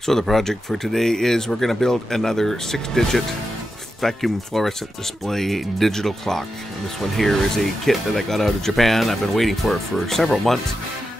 So the project for today is we're going to build another six-digit vacuum fluorescent display digital clock. And this one here is a kit that I got out of Japan. I've been waiting for it for several months.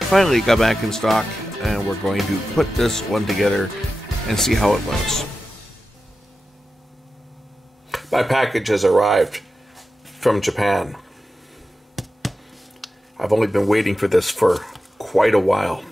Finally got back in stock and we're going to put this one together and see how it looks. My package has arrived from Japan. I've only been waiting for this for quite a while.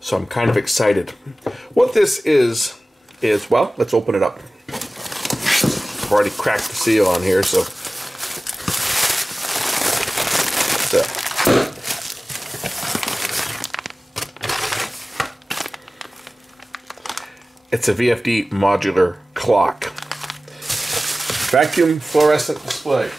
So I'm kind of excited. What this is, is, well, let's open it up. I've already cracked the seal on here, so. so. It's a VFD modular clock. Vacuum fluorescent display.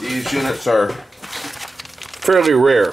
These units are fairly rare.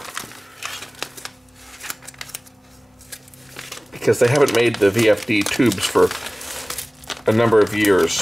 Because they haven't made the VFD tubes for a number of years.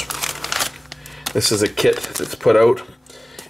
This is a kit that's put out,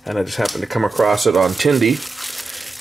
and I just happened to come across it on Tindie,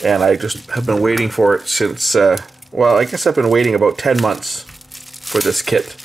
and I just have been waiting for it since, uh, well, I guess I've been waiting about 10 months for this kit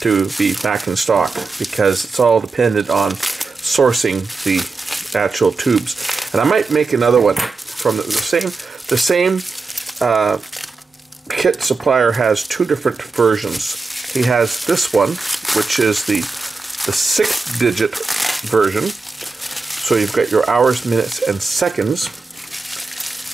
to be back in stock because it's all dependent on sourcing the actual tubes. And I might make another one from the, the same, the same uh, kit supplier has two different versions. He has this one, which is the the six digit version. So you've got your hours, minutes, and seconds.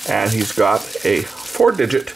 And he's got a four digit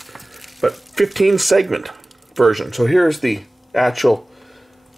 but 15 segment version. So here's the actual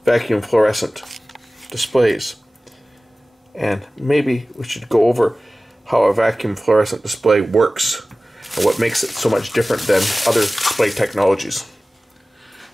vacuum fluorescent displays. And maybe we should go over how a vacuum fluorescent display works and what makes it so much different than other display technologies.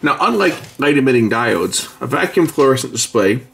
Now, unlike light emitting diodes, a vacuum fluorescent display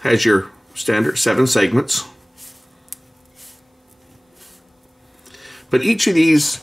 has your standard seven segments. But each of these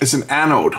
is an anode.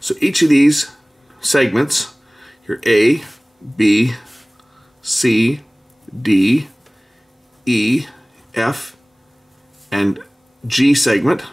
So each of these segments, your A, B, C, D, E, F, and G segment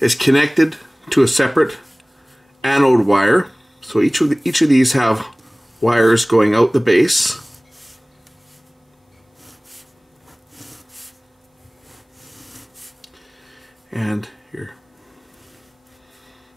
is connected to a separate anode wire. So each of the, each of these have wires going out the base. And here.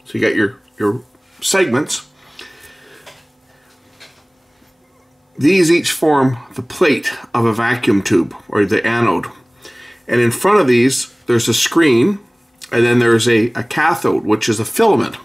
So you got your your segments. These each form the plate of a vacuum tube or the anode. And in front of these, there's a screen, and then there's a, a cathode, which is a filament.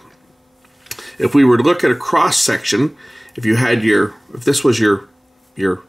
If we were to look at a cross section, if you had your, if this was your, your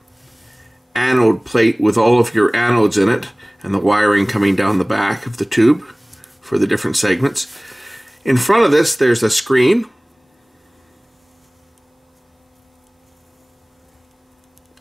anode plate with all of your anodes in it, and the wiring coming down the back of the tube for the different segments. In front of this, there's a screen.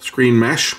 Screen mesh,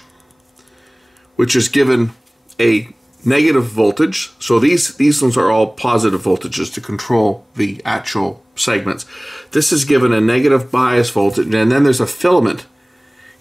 which is given a negative voltage. So these, these ones are all positive voltages to control the actual segments. This is given a negative bias voltage, and then there's a filament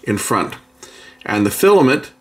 in front. And the filament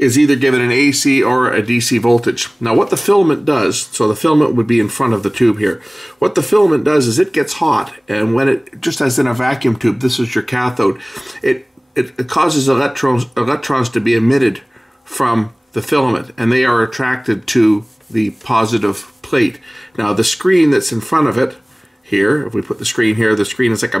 is either given an AC or a DC voltage. Now what the filament does, so the filament would be in front of the tube here. What the filament does is it gets hot and when it, just as in a vacuum tube, this is your cathode, it it, it causes electrons electrons to be emitted from the filament and they are attracted to the positive plate. Now the screen that's in front of it here, if we put the screen here, the screen is like a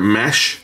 mesh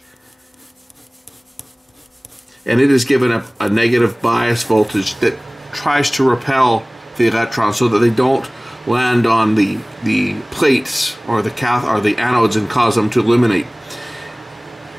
and it is given a, a negative bias voltage that tries to repel the electrons so that they don't land on the the plates or the cath or the anodes and cause them to illuminate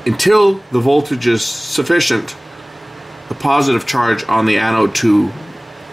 until the voltage is sufficient, the positive charge on the anode to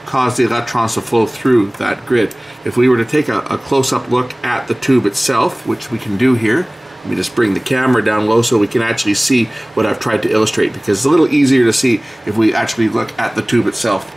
cause the electrons to flow through that grid. If we were to take a, a close-up look at the tube itself, which we can do here, let me just bring the camera down low so we can actually see what I've tried to illustrate because it's a little easier to see if we actually look at the tube itself.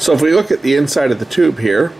So if we look at the inside of the tube here,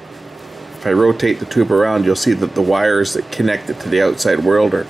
if I rotate the tube around, you'll see that the wires that connect it to the outside world are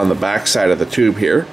on the back side of the tube here.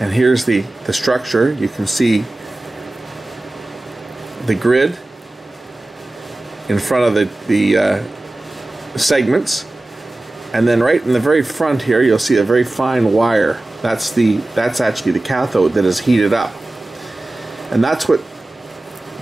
And here's the, the structure. You can see the grid in front of the, the uh, segments. And then right in the very front here, you'll see a very fine wire. That's the that's actually the cathode that is heated up. And that's what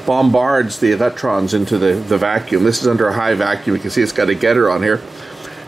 bombards the electrons into the, the vacuum. This is under a high vacuum. You can see it's got a getter on here.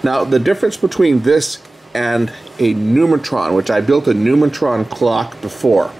Now, the difference between this and a Numitron, which I built a Numitron clock before.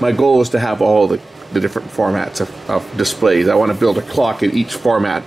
My goal is to have all the, the different formats of, of displays. I want to build a clock in each format.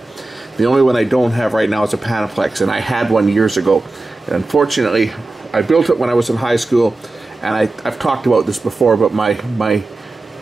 The only one I don't have right now is a Panaplex, and I had one years ago. And unfortunately, I built it when I was in high school, and I, I've talked about this before, but my, my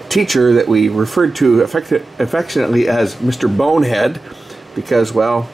teacher that we referred to affectionately as Mr. Bonehead, because, well,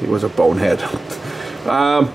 he was a bonehead. um,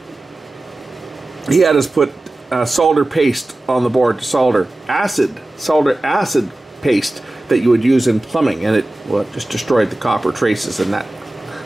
he had us put uh, solder paste on the board to solder acid, solder acid paste that you would use in plumbing, and it well, it just destroyed the copper traces, and that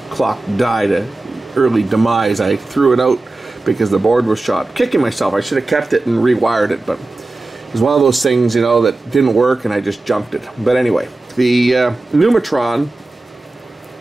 clock died a early demise. I threw it out because the board was shot. Kicking myself. I should have kept it and rewired it, but it was one of those things, you know, that didn't work, and I just junked it. But anyway, the uh, Numitron,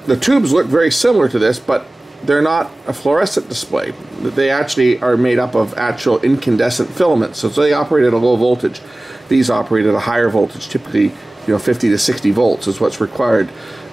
the tubes look very similar to this, but they're not a fluorescent display. They actually are made up of actual incandescent filaments, so they operate at a low voltage. These operate at a higher voltage, typically you know 50 to 60 volts is what's required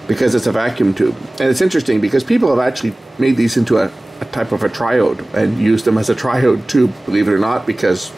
because it's a vacuum tube. And it's interesting because people have actually made these into a, a type of a triode and used them as a triode tube, believe it or not, because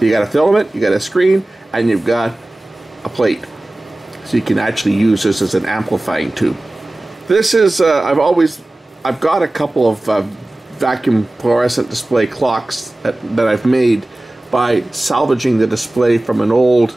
you got a filament, you got a screen, and you've got a plate. So you can actually use this as an amplifying tube. This is, uh, I've always I've got a couple of uh, vacuum fluorescent display clocks that, that I've made by salvaging the display from an old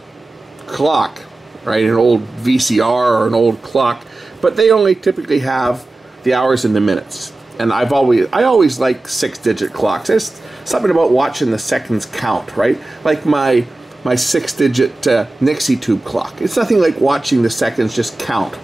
clock, right? An old VCR or an old clock, but they only typically have the hours and the minutes. And I've always, I always like six-digit clocks. There's something about watching the seconds count, right? Like my my six-digit uh, Nixie tube clock. It's nothing like watching the seconds just count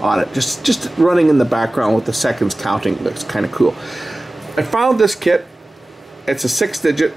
on it. Just just running in the background with the seconds counting looks kind of cool. I found this kit. It's a six digit.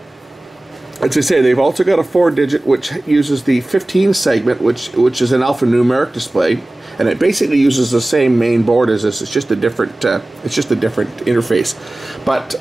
As I say, they've also got a four digit which uses the 15 segment, which which is an alphanumeric display, and it basically uses the same main board as this. It's just a different uh, it's just a different interface. But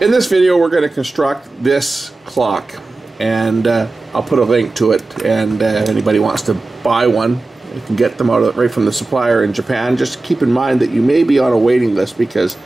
in this video, we're going to construct this clock, and uh, I'll put a link to it. And uh, if anybody wants to buy one, you can get them out of, right from the supplier in Japan. Just keep in mind that you may be on a waiting list because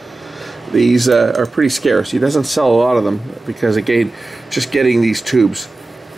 these uh, are pretty scarce. He doesn't sell a lot of them because, again, just getting these tubes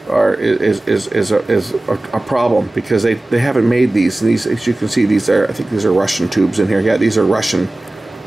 are is is is a, is a, problem because they they haven't made these. And these, as you can see, these are I think these are Russian tubes in here. Yeah, these are Russian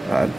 uh,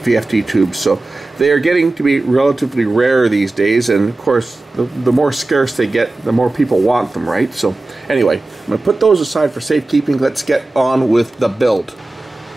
VFD tubes. So they are getting to be relatively rare these days, and of course, the, the more scarce they get, the more people want them, right? So anyway, I'm going to put those aside for safekeeping. Let's get on with the build.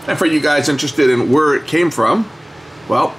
And for you guys interested in where it came from, well,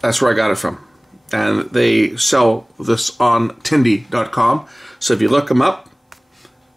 that's where I got it from. And they sell this on Tindie.com. So if you look them up,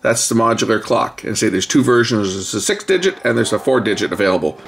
that's the modular clock. And say there's two versions. There's a six digit and there's a four digit available.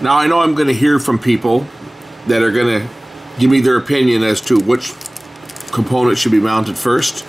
Now I know I'm going to hear from people that are going to give me their opinion as to which component should be mounted first.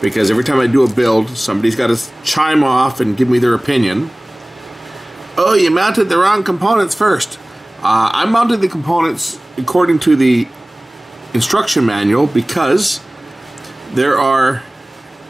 Because every time I do a build, somebody's got to chime off and give me their opinion. Oh, you mounted the wrong components first. Uh, I mounted the components according to the instruction manual because there are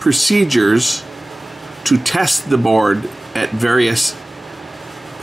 procedures to test the board at various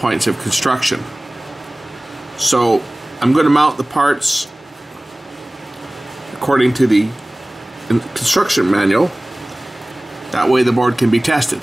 points of construction. So I'm going to mount the parts according to the construction manual. That way the board can be tested.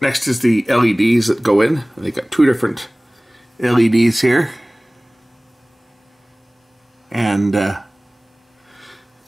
Next is the LEDs that go in. They got two different LEDs here. And uh,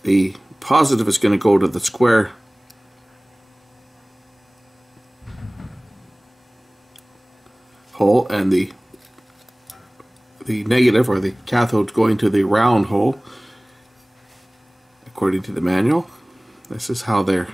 the positive is going to go to the square hole and the the negative or the cathode going to the round hole according to the manual. This is how they're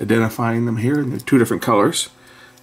identifying them here. And they're two different colors.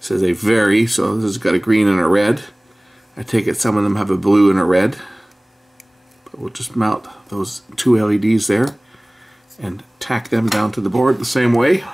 Says they vary, so this has got a green and a red. I take it some of them have a blue and a red. But we'll just mount those two LEDs there. and tack them down to the board the same way.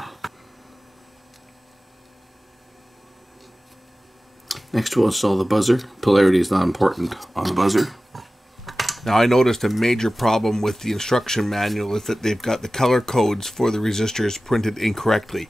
Next we'll install the buzzer. Polarity is not important on the buzzer. Now I noticed a major problem with the instruction manual is that they've got the color codes for the resistors printed incorrectly.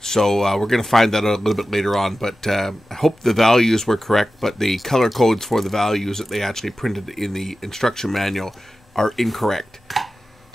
So uh, we're going to find that out a little bit later on, but uh, I hope the values were correct, but the color codes for the values that they actually printed in the instruction manual are incorrect.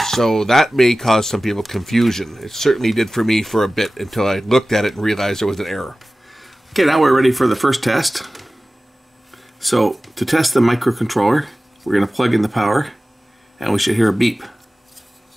So that may cause some people confusion. It certainly did for me for a bit until I looked at it and realized there was an error. Okay, now we're ready for the first test. So to test the microcontroller, we're going to plug in the power and we should hear a beep.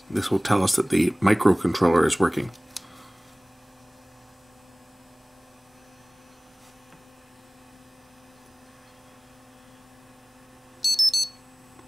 This will tell us that the microcontroller is working.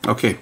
Okay,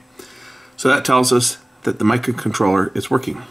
so that tells us that the microcontroller is working.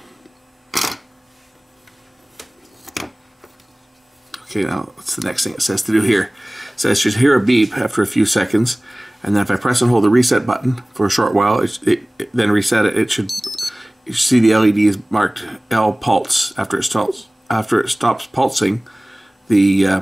Okay, now what's the next thing it says to do here? It says should hear a beep after a few seconds, and then if I press and hold the reset button for a short while, it, it, it then reset it. It should you see the LED is marked L pulse after it stops after it stops pulsing. The uh,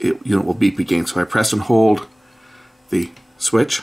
it, unit will beep again. So I press and hold the switch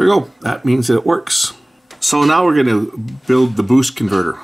There we go. That means that it works. So now we're going to build the boost converter.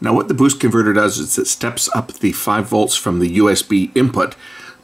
Now what the boost converter does is it steps up the 5 volts from the USB input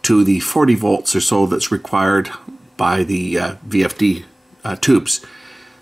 to the 40 volts or so that's required by the uh, VFD uh, tubes.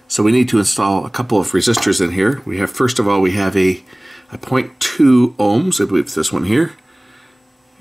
So we need to install a couple of resistors in here. We have first of all we have a, a 0.2 ohms, I believe it's this one here.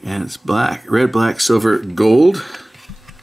And it's black, red, black, silver, gold.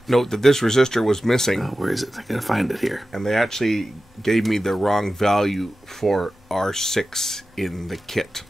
Note that this resistor was missing. Oh, where is it? I gotta find it here. And they actually gave me the wrong value for R6 in the kit.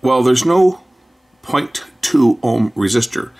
Well, there's no 0.2 ohm resistor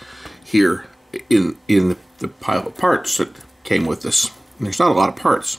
here in in the, the pile of parts that came with this. And there's not a lot of parts.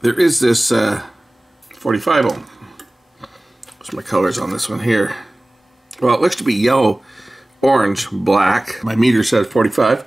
There is this uh, 45 ohm. What's my colors on this one here? Well, it looks to be yellow orange, black. My meter says 45.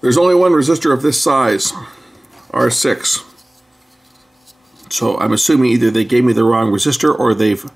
There's only one resistor of this size, R6. So I'm assuming either they gave me the wrong resistor or they've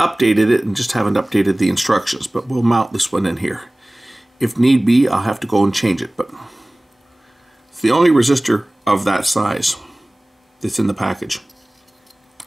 updated it and just haven't updated the instructions. But we'll mount this one in here. If need be, I'll have to go and change it. But it's the only resistor of that size that's in the package.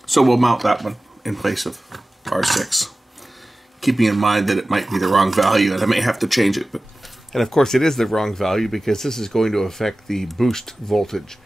So we'll mount that one in place of R6 keeping in mind that it might be the wrong value and I may have to change it. But and of course, it is the wrong value because this is going to affect the boost voltage.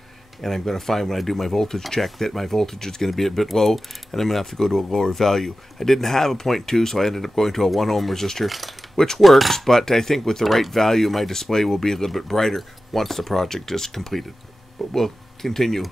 And I'm going to find when I do my voltage check that my voltage is going to be a bit low and I'm going to have to go to a lower value. I didn't have a 0.2, so I ended up going to a 1 ohm resistor, which works, but I think with the right value, my display will be a little bit brighter once the project is completed. But we'll continue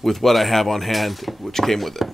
with what I have on hand, which came with it.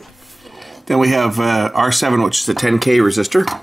Then we have uh, R7, which is a 10K resistor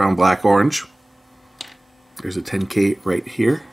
brown, black, orange. There's a 10K right here.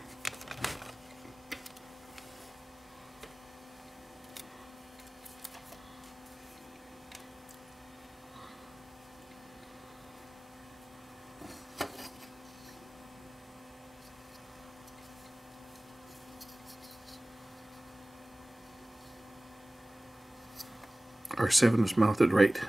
R7 is mounted right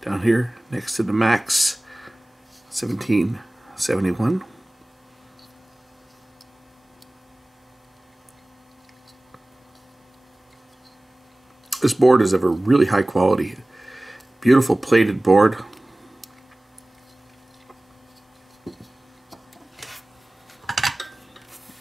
down here next to the max 1771. This board is of a really high quality, beautiful plated board.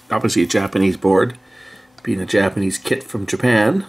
Obviously a Japanese board, being a Japanese kit from Japan.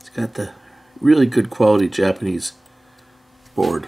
It's got the really good quality Japanese board.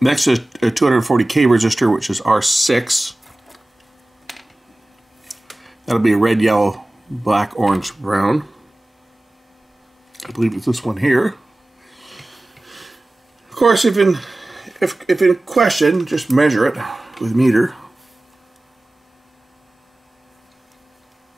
Next is a 240K resistor, which is R6. That'll be a red, yellow, black, orange, brown. I believe it's this one here. Of course, if in if, if in question, just measure it. with meter.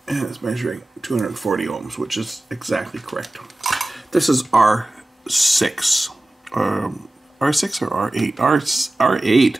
And it's measuring 240 ohms, which is exactly correct. This is R6. Um, R6 or R8? R, R8.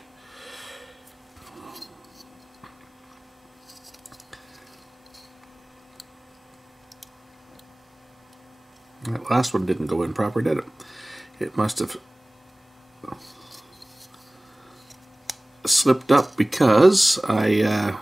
That last one didn't go in proper, did it? It must have slipped up because I uh,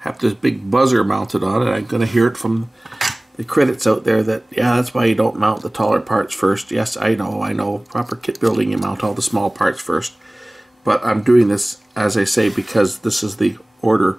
have this big buzzer mounted on it. I'm going to hear it from the critics out there that, yeah, that's why you don't mount the taller parts first. Yes, I know, I know. Proper kit building, you mount all the small parts first. But I'm doing this, as I say, because this is the order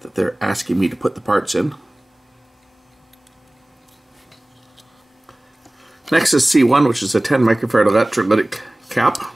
that they're asking me to put the parts in. Next is C1, which is a 10 microfarad electrolytic cap.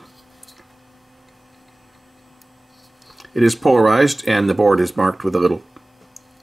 It is polarized and the board is marked with a little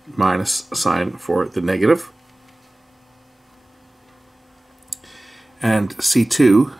minus sign for the negative. And C2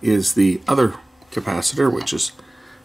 is the other capacitor, which is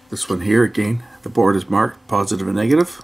this one here. Again, the board is marked positive and negative.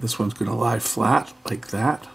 This one's going to lie flat like that.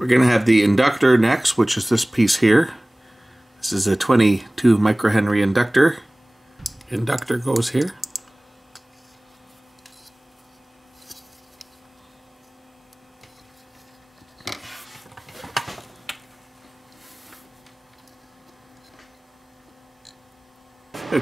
We're going to have the inductor next, which is this piece here. This is a 22 microhenry inductor. Inductor goes here.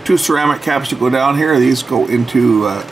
two ceramic caps to go down here. These go into uh,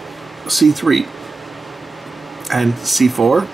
C3 and C4.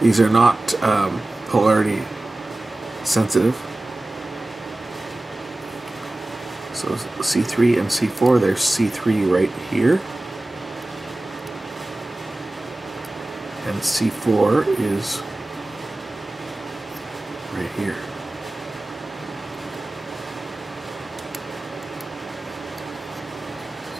These are not um, polarity sensitive. So C3 and C4, there's C3 right here. And C4 is right here.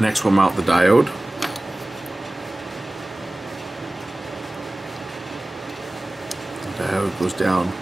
Next we'll mount the diode. Goes down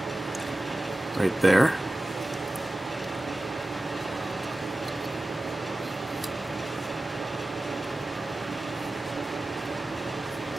right there.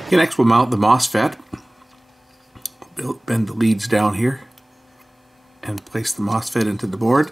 Okay, next we'll mount the MOSFET. Bend the leads down here and place the MOSFET into the board.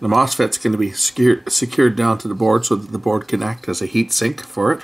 The MOSFET's going to be secured, secured down to the board so that the board can act as a heat sink for it.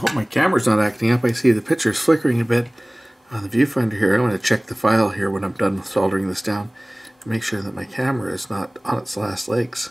Hope my camera's not acting up. I see the picture's flickering a bit on the viewfinder here. I'm going to check the file here when I'm done soldering this down make sure that my camera is not on its last legs.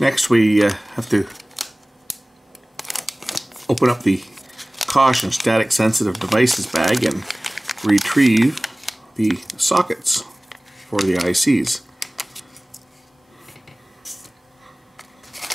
Next we uh, have to open up the caution static sensitive devices bag and retrieve the sockets for the ICs.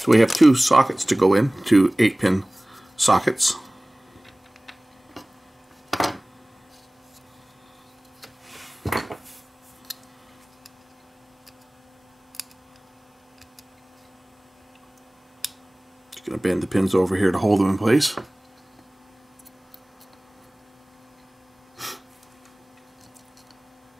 So we have two sockets to go in, two 8-pin sockets. Just going to bend the pins over here to hold them in place.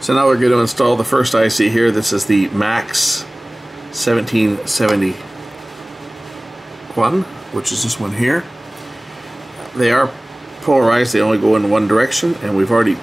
So now we're going to install the first IC here. This is the Max 1771, which is this one here. They are polarized, they only go in one direction, and we've already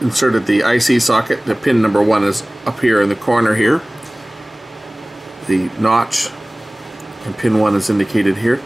inserted the IC socket. The pin number one is up here in the corner here. The notch and pin one is indicated here.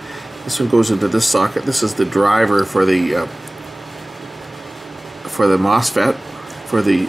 This one goes into this socket. This is the driver for the uh, for the MOSFET for the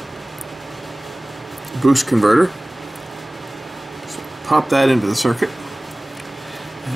boost converter. So pop that into the circuit.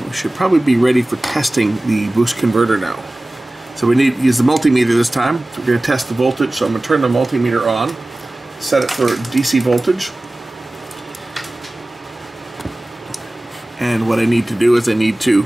we should probably be ready for testing the boost converter now. So we need to use the multimeter this time. So we're going to test the voltage. So I'm going to turn the multimeter on, set it for DC voltage. And what I need to do is I need to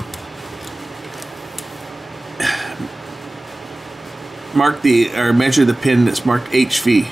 mark the or measure the pin that's marked HV.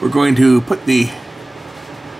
We're going to put the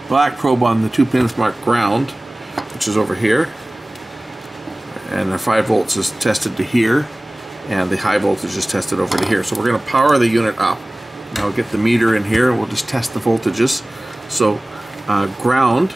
black probe on the two pins marked ground, which is over here. And the 5 volts is tested to here, and the high voltage is tested over to here. So we're going to power the unit up. Now we'll get the meter in here, and we'll just test the voltages. So uh, ground,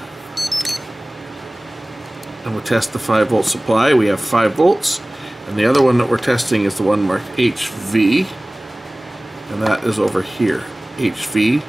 and we'll test the 5 volt supply. We have 5 volts. And the other one that we're testing is the one marked HV. And that is over here. HV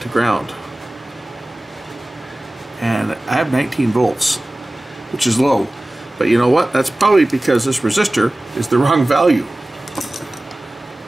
to ground. And I have 19 volts, which is low. But you know what? That's probably because this resistor is the wrong value.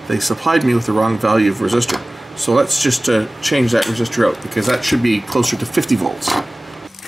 They supplied me with the wrong value of resistor. So let's just uh, change that resistor out because that should be closer to 50 volts.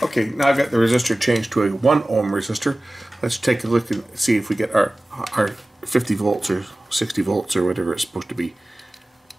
Okay, now I've got the resistor changed to a 1 ohm resistor. Let's take a look and see if we get our, our 50 volts or 60 volts or whatever it's supposed to be.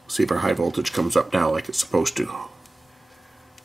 See if our high voltage comes up now like it's supposed to.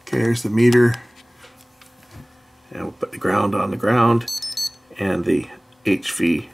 Okay, here's the meter. And we'll put the ground on the ground and the HV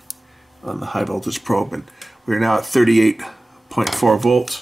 on the high voltage probe. And we're now at 38.4 volts,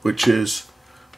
which is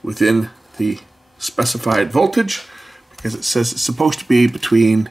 within the specified voltage because it says it's supposed to be between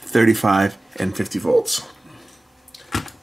35 and 50 volts.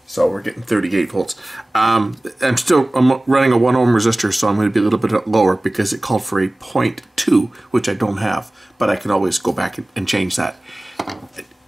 So we're getting 38 volts. Um, I'm still I'm running a 1 ohm resistor, so I'm going to be a little bit lower because it called for a 0.2, which I don't have, but I can always go back and change that.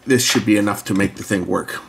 This should be enough to make the thing work.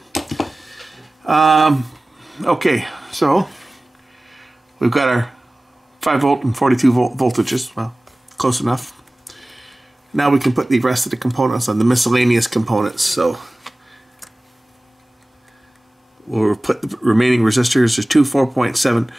Um, okay, so we've got our 5 volt and 42 volt voltages. Well, close enough. Now we can put the rest of the components on the miscellaneous components. So we'll put the remaining resistors. There's two 4.7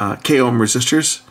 uh, k ohm resistors.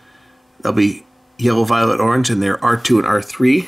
They'll be yellow, violet, orange, and they're R2 and R3.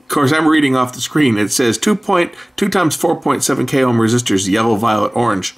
Of course, I'm reading off the screen. It says 2, point, 2 times 4.7 k ohm resistors, yellow, violet, orange.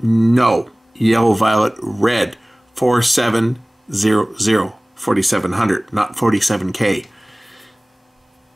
No, yellow, violet, red. 4700, 4700, not 47k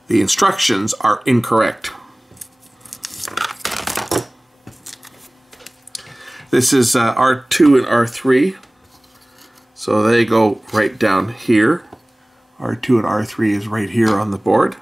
the instructions are incorrect. This is uh, R2 and R3. So they go right down here. R2 and R3 is right here on the board.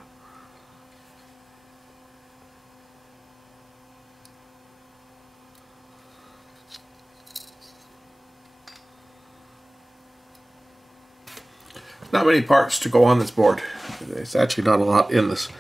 Not many parts to go on this board. There's actually not a lot in this.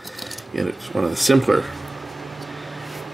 And it's one of the simpler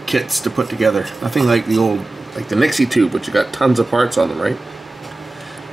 kits to put together. Nothing like the old, like the Nixie tube, which you got tons of parts on them, right?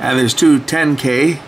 And there's two 10K.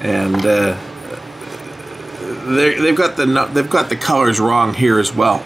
And uh, they've got the they've got the colors wrong here as well.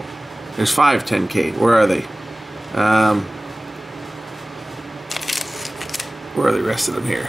There's five 10K. Where are they? Um, where are the rest of them here?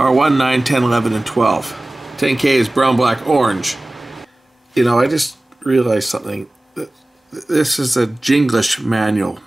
Are 1, 9, 10, 11, and 12. 10K is brown, black, orange. You know, I just realized something. This is a Jinglish manual.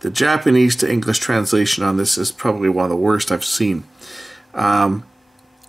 The Japanese to English translation on this is probably one of the worst I've seen. Um,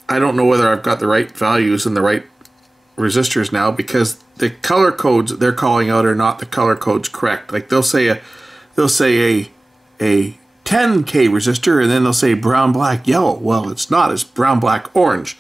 I don't know whether I've got the right values and the right resistors now because the color codes they're calling out are not the color codes correct. Like they'll say a they'll say a a 10K resistor and then they'll say brown, black, yellow. Well, it's not, it's brown, black, orange.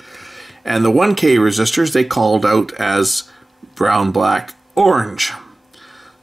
And the 1K resistors they called out as brown, black, orange.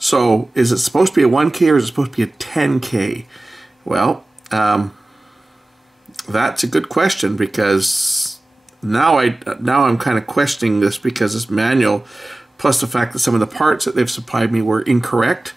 So is it supposed to be a 1K or is it supposed to be a 10K? Well, um, that's a good question because now I now I'm kind of questioning this because this manual, plus the fact that some of the parts that they've supplied me were incorrect,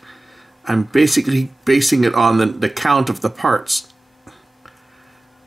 I'm basically basing it on the, the count of the parts.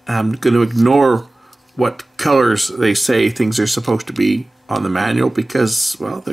I'm going to ignore what colors they say things are supposed to be on the manual because, well,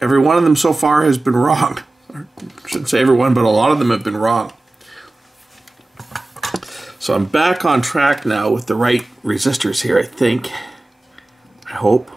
every one of them so far has been wrong. I shouldn't say everyone, but a lot of them have been wrong. So I'm back on track now with the right resistors here, I think. I hope.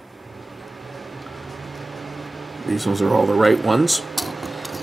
these ones are all the right ones.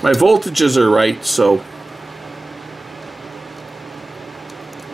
My voltages are right, so.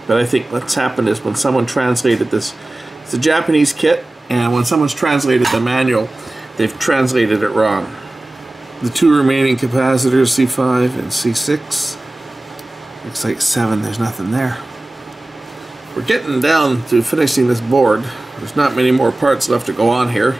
But I think what's happened is when someone translated this, it's a Japanese kit, and when someone's translated the manual, they've translated it wrong. The two remaining capacitors, C5 and C6. Looks like 7, there's nothing there. We're getting down to finishing this board. There's not many more parts left to go on here.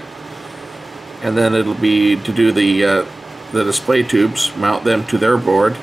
And then it'll be to do the, uh, the display tubes, mount them to their board,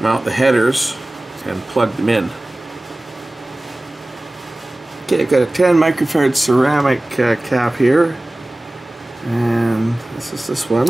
mount the headers, and plug them in. Okay, I've got a 10 microfarad ceramic uh, cap here. And this is this one.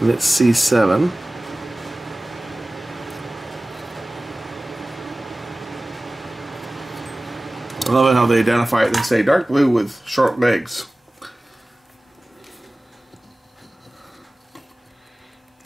And it's C7. I love it how they identify it. They say dark blue with short legs.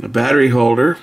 The battery holder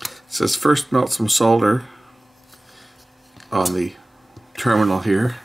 it says first melt some solder on the terminal here.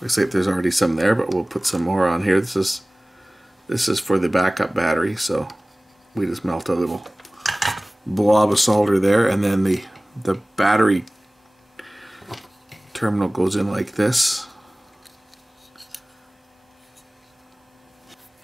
Looks like there's already some there, but we'll put some more on here. This is this is for the backup battery, so we just melt a little blob of solder there, and then the the battery terminal goes in like this.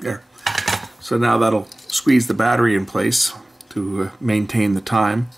There. So now that'll squeeze the battery in place to uh, maintain the time.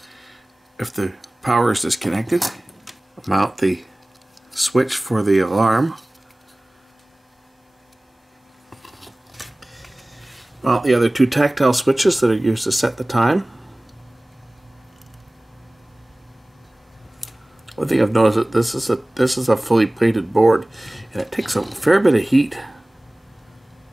If the power is disconnected, mount the switch for the alarm. Mount the other two tactile switches that are used to set the time. One thing I've noticed that this is a this is a fully plated board, and it takes a fair bit of heat.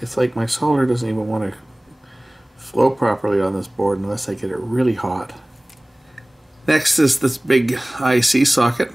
It's like my solder doesn't even want to flow properly on this board unless I get it really hot. Next is this big IC socket.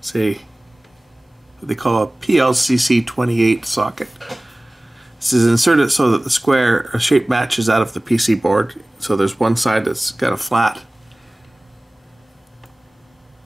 Say what they call a PLCC 28 socket. This is inserted so that the square uh, shape matches out of the PC board. So there's one side that's got a flat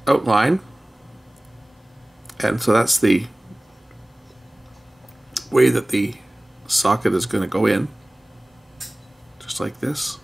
outline. And so that's the way that the socket is going to go in. Just like this.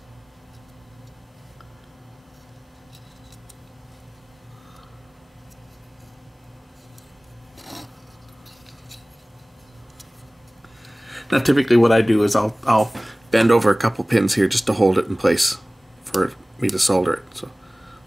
Now typically what I do is I'll, I'll bend over a couple pins here just to hold it in place for me to solder it. So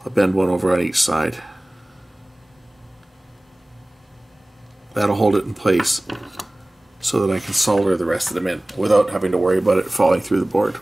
I'll bend one over on each side. That'll hold it in place so that I can solder the rest of them in without having to worry about it falling through the board.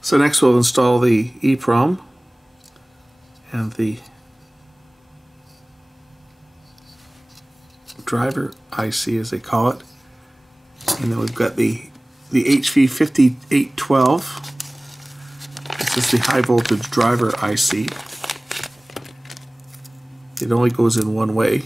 So next we'll install the EEPROM and the driver IC as they call it. And then we've got the the HV5812. This is the high voltage driver IC. It only goes in one way.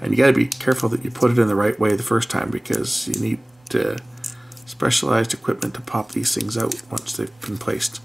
And you got to be careful that you put it in the right way the first time because you need to specialized equipment to pop these things out once they've been placed.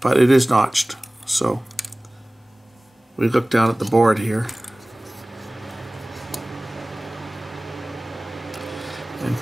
But it is notched, so we look down at the board here.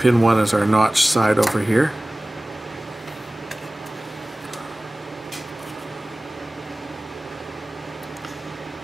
Pin 1 is our notch side over here.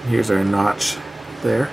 Here's our notch there.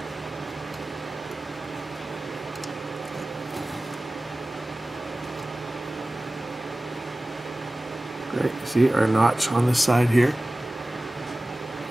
Right, see our notch on this side here.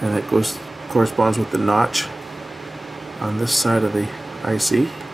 And that goes corresponds with the notch on this side of the IC.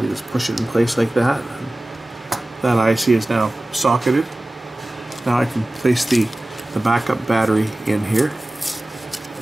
We just push it in place like that. That IC is now socketed. Now I can place the, the backup battery in here.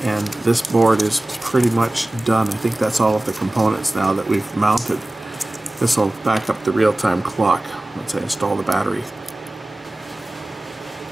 And this board is pretty much done. I think that's all of the components now that we've mounted. This will back up the real-time clock once I install the battery.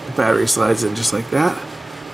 The battery slides in just like that.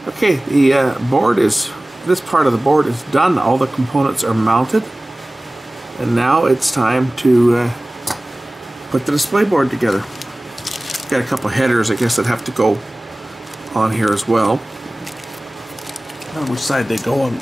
Okay, the uh, board is, this part of the board is done. All the components are mounted. And now it's time to uh, put the display board together. Got a couple headers, I guess, that have to go on here as well. On which side they go on.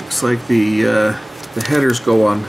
Looks like the uh, the headers go on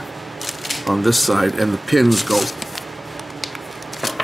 on this side and the pins go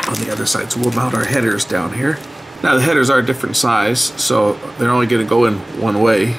on the other side. So we'll mount our headers down here. Now the headers are different size, so they're only going to go in one way.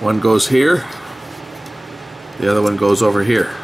One goes here, the other one goes over here.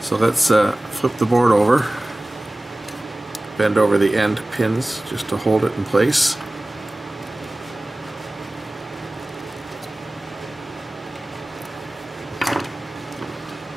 So let's uh, flip the board over, bend over the end pins just to hold it in place.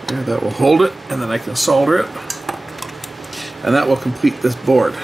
Yeah, that will hold it, and then I can solder it. And that will complete this board.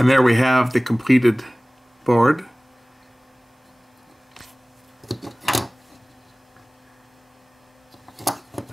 And there we have the completed board.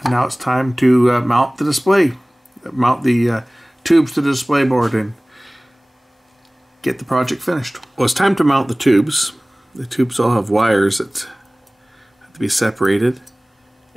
And now it's time to uh, mount the display, mount the uh, tubes to the display board and get the project finished. Well, it's time to mount the tubes. The tubes all have wires that have to be separated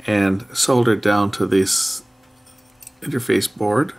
and soldered down to this interface board.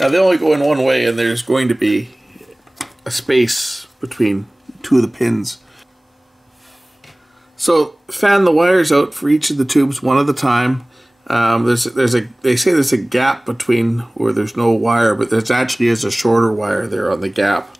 Now they only go in one way and there's going to be a space between two of the pins. So fan the wires out for each of the tubes one at a time. Um, there's there's a they say there's a gap between where there's no wire, but there's actually is a shorter wire there on the gap.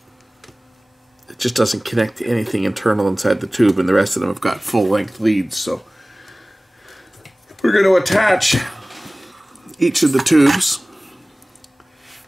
It just doesn't connect to anything internal inside the tube, and the rest of them have got full length leads. So we're going to attach each of the tubes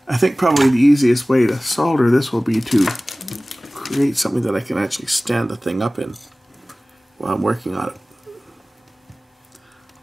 I think probably the easiest way to solder this will be to create something that I can actually stand the thing up in while I'm working on it.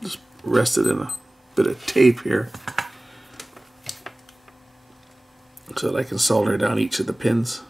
Just rest it in a bit of tape here so that I can solder down each of the pins.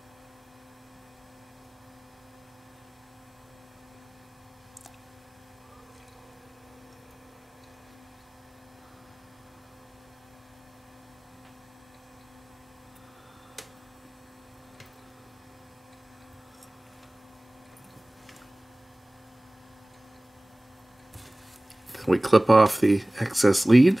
we clip off the excess lead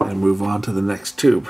and move on to the next tube.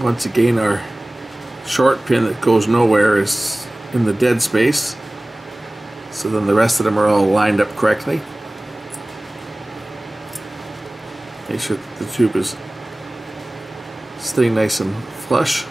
Once again our short pin that goes nowhere is in the dead space. So then the rest of them are all lined up correctly. Make sure the tube is staying nice and flush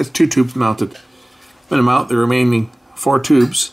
That's two tubes mounted. I'm going to mount the remaining four tubes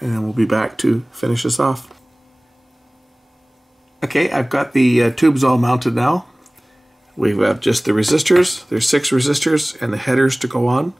and we'll be back to finish this off. Okay, I've got the uh, tubes all mounted now. We have just the resistors. There's six resistors and the headers to go on.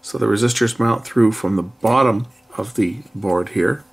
So the resistors mount through from the bottom of the board here.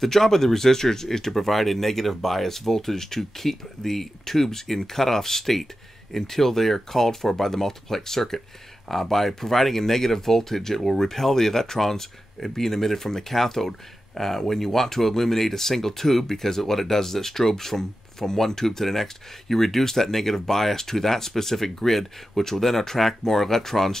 The job of the resistors is to provide a negative bias voltage to keep the tubes in cutoff state until they are called for by the multiplex circuit. Uh, by providing a negative voltage, it will repel the electrons being emitted from the cathode. Uh, when you want to illuminate a single tube, because what it does is it strobes from from one tube to the next, you reduce that negative bias to that specific grid, which will then attract more electrons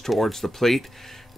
towards the plate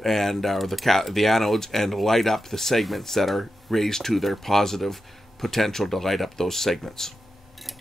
and uh, the the anodes and light up the segments that are raised to their positive potential to light up those segments.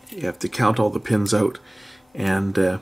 You have to count all the pins out and uh,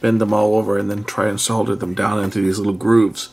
bend them all over and then try and solder them down into these little grooves.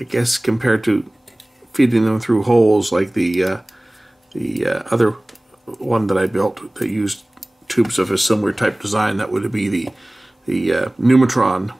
I guess compared to feeding them through holes like the uh, the uh, other one that I built that used tubes of a similar type design, that would be the the uh, Numitron.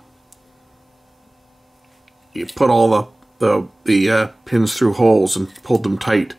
You put all the the, the uh, pins through holes and pulled them tight,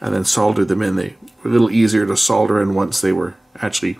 and then soldered them in. They a little easier to solder in once they were actually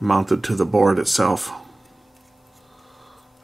mounted to the board itself.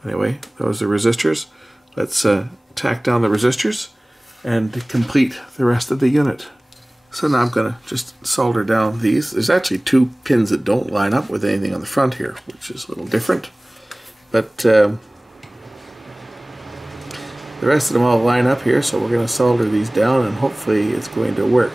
Anyway, those are resistors. Let's uh, tack down the resistors and complete the rest of the unit. So now I'm going to just solder down these. There's actually two pins that don't line up with anything on the front here, which is a little different. But um, the rest of them all line up here, so we're going to solder these down and hopefully it's going to work.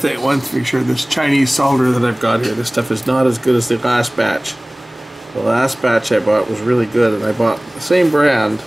I'll take one to make sure this Chinese solder that I've got here, this stuff is not as good as the last batch. The last batch I bought was really good, and I bought the same brand,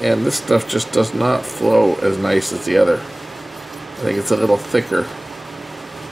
and this stuff just does not flow as nice as the other. I think it's a little thicker,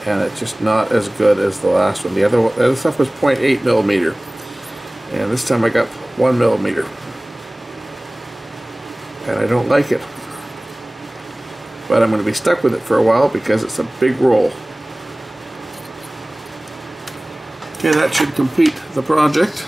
and it's just not as good as the last one. The other, one, the other stuff was 0.8 millimeter, and this time I got 1 millimeter, and I don't like it. But I'm going to be stuck with it for a while because it's a big roll. Okay, that should complete the project.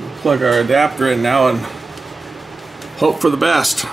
We'll plug our adapter in now and hope for the best.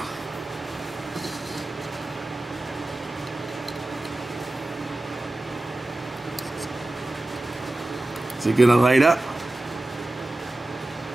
Is it going to light up?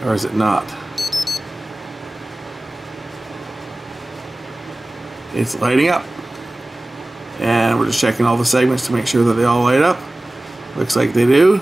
Or is it not? It's lighting up. And we're just checking all the segments to make sure that they all light up. Looks like they do.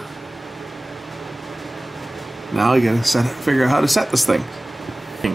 Now you gotta set, figure out how to set this thing.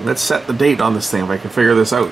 Let's set the date on this thing if I can figure this out.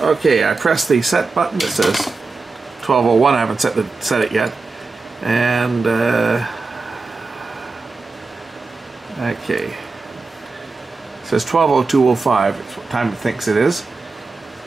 Okay, I press the set button. It says 1201. I haven't set the set it yet. And uh, okay, it says 120205. It's what time it thinks it is.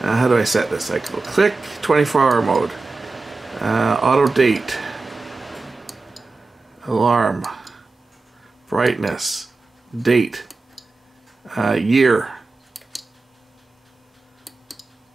Uh, how do I set this? I click 24 hour mode. Uh, auto date. Alarm, brightness, date, uh, year,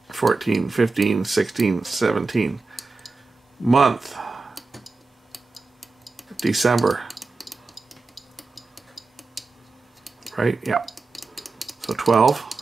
14, 15, 16, 17, month, December, right? Yeah. So 12,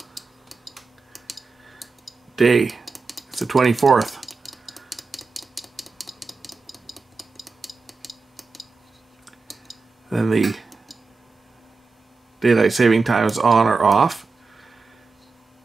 day, it's the 24th. Then the daylight saving time is on or off.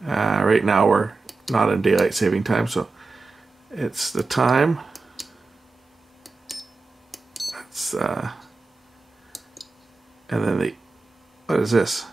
Uh, right now we're not in daylight saving time, so it's the time. That's uh, and then the what is this?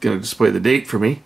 Gonna display the date for me.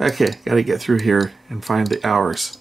Okay, gotta get through here and find the hours.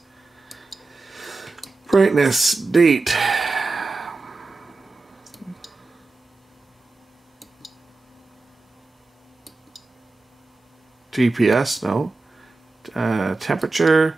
Brightness, date. GPS, no. Uh, temperature,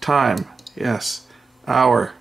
time, yes. Hour.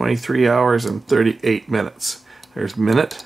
Twenty-three hours and thirty-eight minutes. There's minute.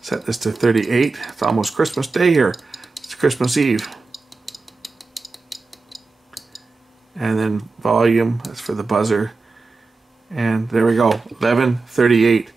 Set this to 38. It's almost Christmas Day here. It's Christmas Eve. And then volume, that's for the buzzer. And there we go, 11:38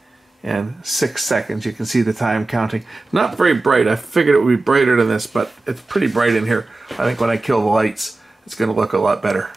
and six seconds. You can see the time counting. Not very bright. I figured it would be brighter than this, but it's pretty bright in here. I think when I kill the lights, it's going to look a lot better.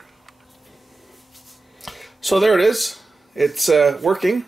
So there it is. It's uh, working.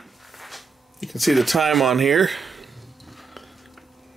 You can see the time on here.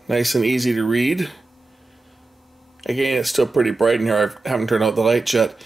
Nice and easy to read. Again, it's still pretty bright in here. I haven't turned out the lights yet.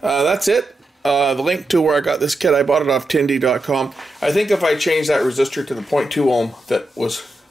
Uh, that's it. Uh, the link to where I got this kit, I bought it off Tindie.com. I think if I change that resistor to the 0.2 ohm that was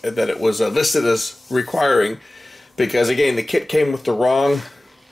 that it was uh, listed as requiring, because again the kit came with the wrong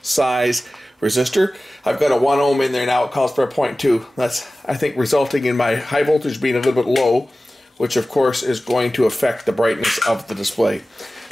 size resistor. I've got a 1 ohm in there now. It calls for a 0.2. That's I think resulting in my high voltage being a little bit low, which of course is going to affect the brightness of the display.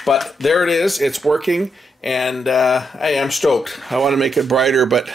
But there it is. It's working, and uh, I am stoked. I want to make it brighter, but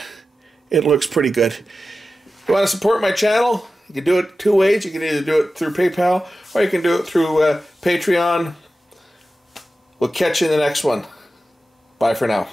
it looks pretty good. If you want to support my channel, you can do it two ways. You can either do it through PayPal or you can do it through uh, Patreon. We'll catch you in the next one. Bye for now.